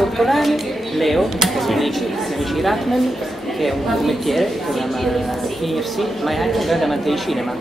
Ortolani, Leo, che sono amici, di Ratman, che è un fumettiere, il programma Finirsi, ma è anche un grande amante di cinema.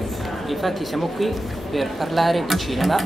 Infatti siamo qui per parlare di cinema,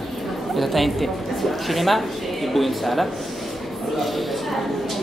esattamente cinema, il buio in sala,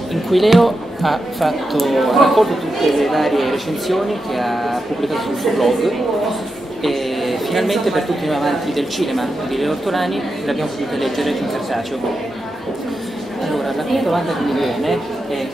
in cui Leo ha, fatto, ha raccolto tutte le varie recensioni che ha pubblicato sul suo blog e finalmente per tutti noi amanti del cinema di Leo Ortolani l'abbiamo potuto leggere in cartaceo. Allora, la prima domanda che mi viene è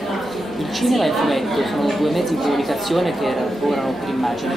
il cinema e il fumetto sono due mezzi di comunicazione che lavorano per immagine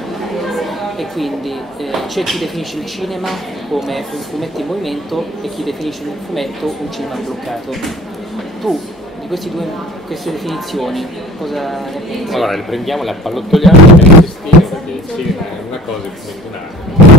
e quindi eh, c'è chi definisce il cinema come un fumetto in movimento e chi definisce il fumetto un cinema bloccato. Tu di due, queste definizioni cosa ne pensi? Allora, riprendiamo la pallottoliamo del destino perché il cinema è una cosa e il fumetto un'altra.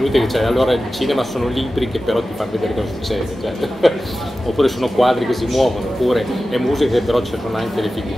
Inutile cioè, allora il cinema sono libri che però ti fanno vedere cosa succede, cioè, oppure sono quadri che si muovono, oppure è musica che però c'erano anche le figure,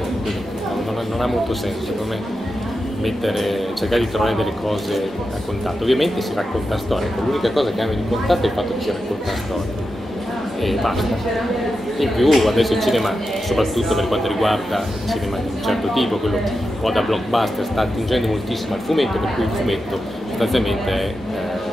non, non, ha molto senso secondo me mettere, cercare di trovare delle cose a contatto. Ovviamente si racconta storia, l'unica cosa che hanno di contatto è il fatto che si racconta storia e basta. In più adesso il cinema, soprattutto per quanto riguarda il cinema di un certo tipo, quello un po' da blockbuster, sta attingendo moltissimo al fumetto, per cui il fumetto sostanzialmente è eh,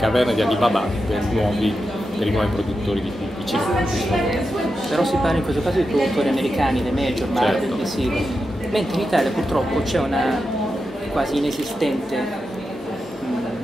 caverna di Alibaba per, nuovi, per i nuovi produttori di, di cinema. Però si parla in questo caso di produttori americani, le major, certo. sì. mentre in Italia purtroppo c'è una quasi inesistente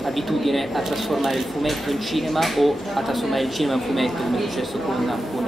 abitudine a trasformare il fumetto in cinema o a trasformare il cinema in fumetto come è successo con alcuni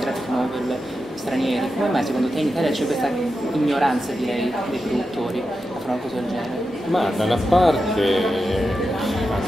graphic novel stranieri. Come mai secondo te in Italia c'è questa ignoranza direi dei produttori a fare una cosa del genere? Ma da una parte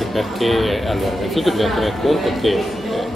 anche perché allora innanzitutto bisogna tenere conto che eh,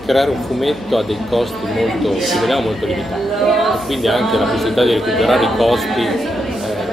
creare un fumetto ha dei costi molto, si vediamo molto limitati. E quindi anche la possibilità di recuperare i costi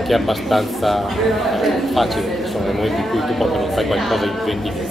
che è abbastanza eh, facile, sono nel momento in cui tu proprio non fai qualcosa di vendibile.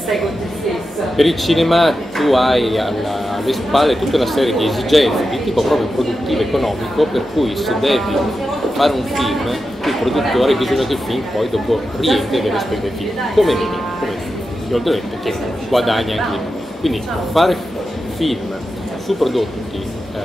Per il cinema tu hai alla, alle spalle tutta una serie di esigenze di tipo proprio produttivo economico, per cui se devi fare un film, il produttore ha bisogno che il film poi dopo rientri e deve spendere il film, come minimo, come minimo, che guadagna anche. Quindi fare film su prodotti eh,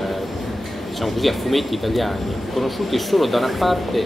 diciamo così, a fumetti italiani conosciuti solo da una parte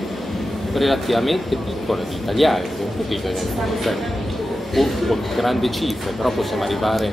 relativamente piccola di italiani, tutti italiani, cioè con grandi cifre, però possiamo arrivare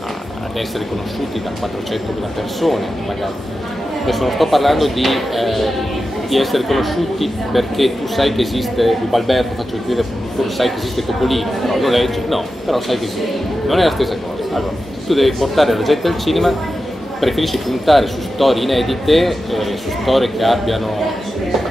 a, ad essere conosciuti da 400.000 persone magari. Adesso non sto parlando di, eh, di, essere conosciuti perché tu sai che esiste Alberto, faccio dire, tu sai che esiste Topolino, però lo leggi, no, però sai che esiste. Non è la stessa cosa. Allora, tu devi portare la gente al cinema preferisci puntare su storie inedite, eh, su storie che abbiano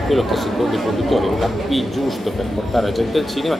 quello che secondo i produttori è un AP giusto per portare la gente al cinema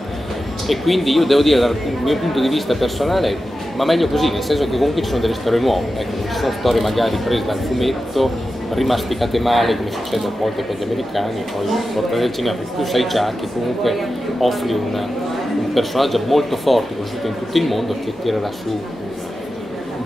e quindi io devo dire dal mio punto di vista personale, ma meglio così, nel senso che comunque ci sono delle storie nuove, ecco, non ci sono storie magari prese dal fumetto, rimasticate male come succede a volte con gli americani, poi portate al cinema, perché tu sai già che comunque offri una, un personaggio molto forte, conosciuto in tutto il mondo, che tirerà su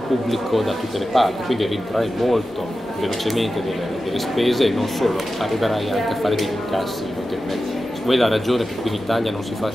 pubblico da tutte le parti, quindi rientrerai molto velocemente delle, delle, spese e non solo, arriverai anche a fare degli incassi immensi. Quella è la ragione per cui in Italia non si, fa,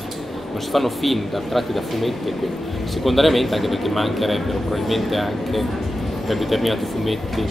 non si fanno film da, tratti da fumetti, quindi, secondariamente anche perché mancherebbero probabilmente anche per determinati fumetti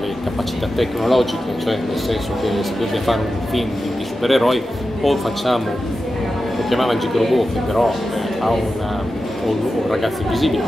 le capacità tecnologiche, cioè nel senso che se bisogna fare un film di, di supereroi o facciamo, lo chiamava Gigi Robot, che però eh, ha una, o, o ragazzi invisibili,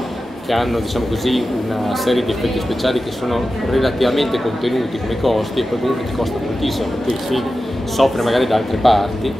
che hanno diciamo così, una serie di effetti speciali che sono relativamente contenuti come costi e poi comunque ti costano moltissimo, per cui il film soffre magari da altre parti,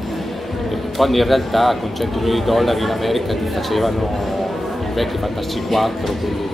quando in realtà con 100 milioni di dollari in America ti facevano i vecchi Fantasci 4, quindi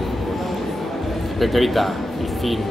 per carità il film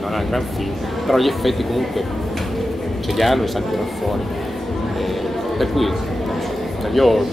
non è un gran film, però gli effetti comunque ce li hanno e saltano fuori. E per cui cioè io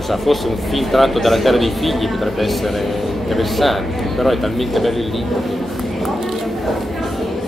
sa, fosse un film tratto dalla terra dei figli potrebbe essere interessante, però è talmente bello il libro che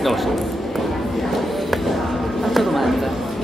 non lo so.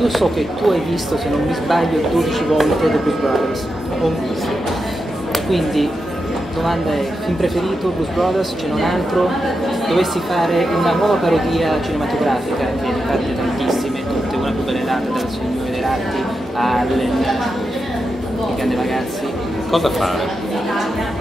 Io so che tu hai visto, se non mi sbaglio, 12 volte The Blues Brothers. Quindi, domanda è, film preferito, Blues Brothers, c'è non altro? Dovessi fare una nuova parodia cinematografica, che ne fate tantissime, tutte, una più bella data, dal Signore dei Ratti, Allen, i grandi ragazzi, cosa fare?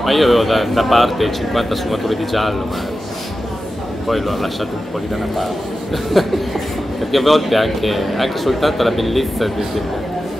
Ma io avevo da, da parte 50 sfumature di giallo, ma poi l'ho lasciato un po' lì da una parte. Perché a volte anche, anche soltanto la bellezza del, del,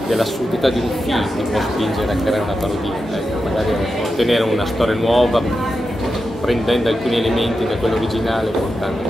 dell'assurdità di un film ti può spingere a creare una parodia, ecco, magari ottenere una storia nuova, prendendo alcuni elementi da quello originale, portando.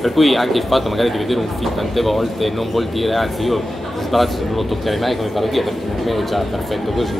Per cui anche il fatto magari di vedere un film tante volte non vuol dire, anzi io Sbrazzo non lo toccherei mai come parodia perché per me è già perfetto così,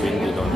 quindi non,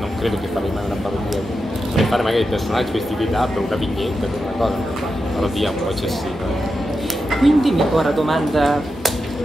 non credo che farei mai una parodia. Potrei fare magari personaggi vestiti da per una vignetta, per una cosa, una parodia un po' eccessiva. Quindi mi ora domanda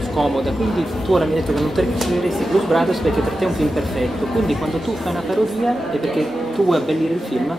scomoda, quindi tu ora mi hai detto che non tratteresti Blues Brothers perché per te è un film perfetto, quindi quando tu fai una parodia è perché tu vuoi abbellire il film?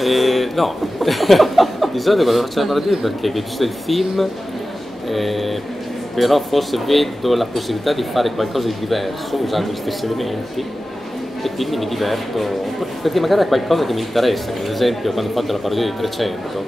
Eh, no, di solito quando faccio la parodia è perché mi piace il film, eh, però forse vedo la possibilità di fare qualcosa di diverso usando gli stessi elementi e quindi mi diverto, perché magari è qualcosa che mi interessa, ad esempio quando ho fatto la parodia di 300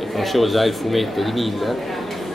e conoscevo già il fumetto di Miller,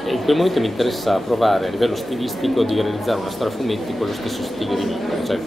e in quel momento mi interessa provare a livello stilistico di realizzare una storia a fumetti con lo stesso stile di Miller, cioè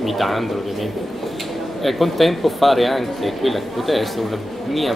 imitandolo ovviamente e al contempo fare anche quella che poteva essere una mia,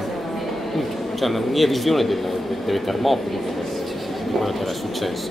cioè una mia visione delle, delle Termopili, di quello che era successo.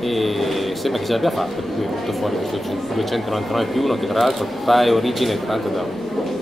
E sembra che ce l'abbia fatta, per cui è venuto fuori questo 299 più 1 che tra l'altro trae origine tra l'altro da,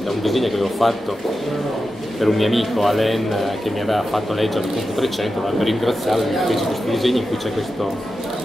da, un disegno che avevo fatto per un mio amico Alain che mi aveva fatto leggere appunto 300, ma per ringraziarlo mi fece questi disegni in cui c'è questo,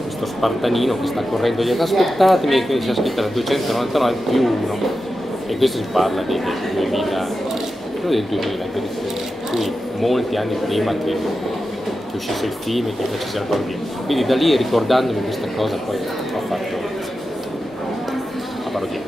questo spartanino che sta correndo dietro. Aspettatemi e quindi c'è scritto 299 più 1 e questo si parla del 2000, credo del 2000, in cui molti anni prima che, che uscisse il film e che facesse la parodia. Quindi da lì ricordandomi questa cosa poi ho fatto la parodia.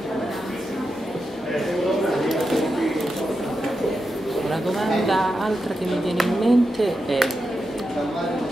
Una domanda altra che mi viene in mente è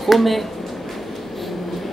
come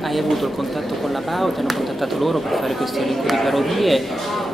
hai avuto il contatto con la BAO, ti hanno contattato loro per fare questo elenco di parodie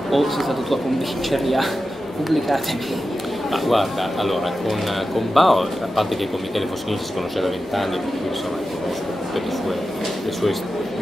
o sei stato tu a convincerli a pubblicatemi? Ma guarda, allora, con, con Bao, a parte che con Michele Foschini si conosce da vent'anni, per insomma conosco tutte le sue, le sue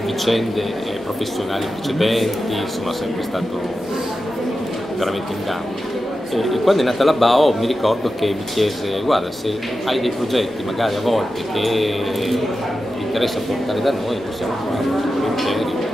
vicende eh, professionali precedenti, insomma sempre stato veramente in gamba. E, e, quando è nata la BAO mi ricordo che mi chiese, guarda, se hai dei progetti magari a volte che interessa portare da noi, possiamo farlo volentieri.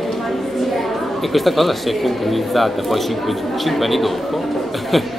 E questa cosa si è concretizzata poi 5, 5 anni dopo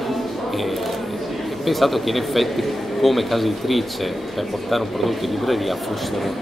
pensato che in effetti come casa editrice per portare un prodotto in libreria fossero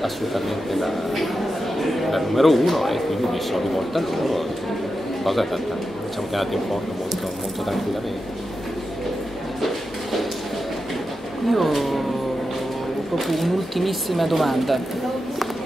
assolutamente la, la numero uno e quindi mi sono rivolta a loro, cosa stata, diciamo che è andata in porto molto, molto tranquillamente. Io proprio un'ultimissima domanda.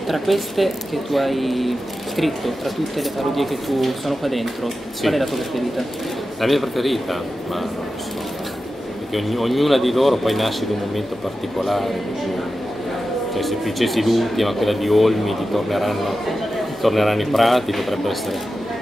Tra queste che tu hai scritto, tra tutte le parodie che tu sono qua dentro, sì. qual è la tua preferita? La mia preferita? Ma non so. Perché ogni, ognuna di loro poi nasce da un momento particolare. Cioè se ti dicessi l'ultima, quella di Olmi, ti torneranno, torneranno i prati, potrebbe essere,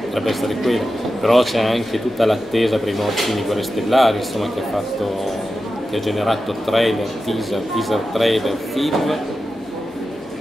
potrebbe essere quella. Però c'è anche tutta l'attesa per i nuovi film Guerre Stellari, insomma, che ha fatto che ha generato trailer, teaser, teaser trailer, film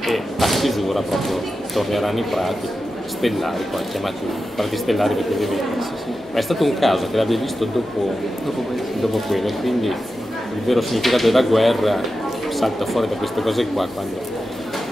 e a chiusura proprio torneranno i prati stellari, poi chiamati prati stellari perché li vedi. Sì, sì. Ma è stato un caso che l'abbia visto dopo, dopo, dopo quello e quindi il vero significato della guerra salta fuori da queste cose qua quando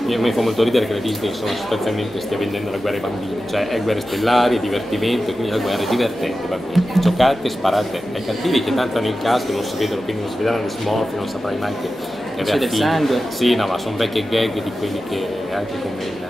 io mi fa molto ridere che la Disney insomma, sostanzialmente stia vendendo la guerra ai bambini, cioè è guerre stellari, è divertimento, quindi la guerra è divertente bambini. Giocate, sparate ai cattivi che tanto hanno il casco, non si vedono, quindi non si vedranno le smorfie, non saprai mai che, che aveva del sangue. Sì, no, ma sono vecchie gag di quelli che anche come in,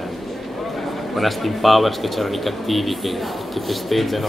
con Astin Powers che c'erano i cattivi che, che festeggiano.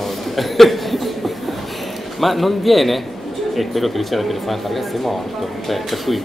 ma non viene? È quello che diceva telefonata, ragazzi è morto, cioè, per cui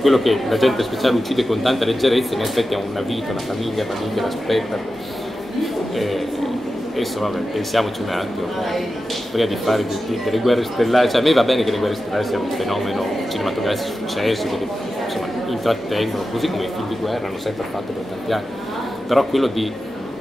quello che la gente speciale uccide con tanta leggerezza in effetti ha una vita, una famiglia, famiglia l'aspetta. E, adesso vabbè, pensiamoci un attimo, prima di fare delle guerre stellari, cioè a me va bene che le guerre stellari siano un fenomeno cinematografico successo, che insomma intrattengono, così come i film di guerra hanno sempre fatto per tanti anni, però quello di,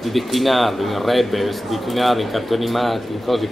di declinarlo in Rebels, declinarlo in cartoni animati, in cose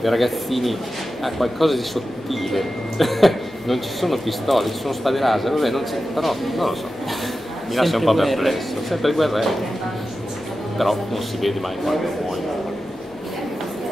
dei ragazzini ha qualcosa di sottile non ci sono pistole, ci sono spade laser, vabbè, non però non lo so, mi lascia un po' perplesso, sempre guerrero, però non si vede mai quando muoiono.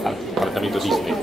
appuntamento Disney.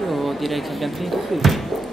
Io direi che abbiamo finito qui.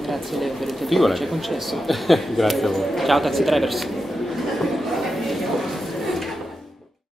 Grazie Leo per il tempo che ci hai concesso. Grazie a voi. Ciao Taxi Drivers.